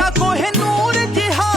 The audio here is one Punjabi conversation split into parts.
ਹੀਰਾ ਕੋਹੇ ਨੂਰ ਜਿਹਾ,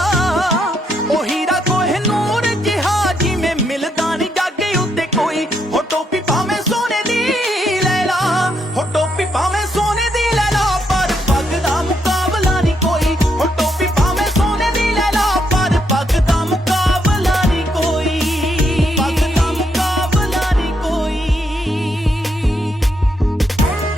ਉਹ ਹੀਰਾ ਕੋਹੇ ਨੂਰ ਜਿਹਾ, ਜਿਵੇਂ ਮਿਲਦਾ ਨਹੀਂ ਜਾਗੇ ਉੱਤੇ ਕੋਈ ਹੋ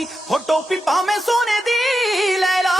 ਦੀ ਹੋ ਟੋਪੀ ਭਾਵੇਂ ਸੋਨੇ ਦੀ ਲੈ ਲਾ।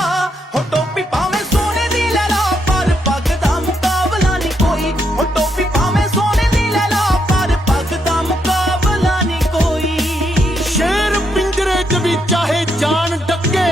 ਹੋ ਟੋਪੀ ਪਾਵੇਂ ਸੋਨੇ ਦੀ ਲੈ ਲਾ, ਪਰ ਪੱਗ ਦਾ ਮੁਕਾਬਲਾ ਨਹੀਂ ਕੋਈ। ਹੋ ਟੋਪੀ ਭਾਵੇਂ ਸੋਨੇ ਦੀ ਲੈ ਲਾ, ਪਰ ਪੱਗ ਦਾ ਮੁਕਾਬਲਾ ਨਹੀਂ ਕੋਈ। ਸ਼ੇਰ ਪਿੰਜਰੇ 'ਚ ਵੀ ਚਾਹੇ ਜਾਨ ਡੱਕੇ,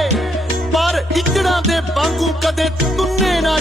ਪਰ ਇੱਜੜਾਂ ਦੇ ਵਾਂਗੂ ਕਦੇ ਤੁੰਨੇ ਨਾ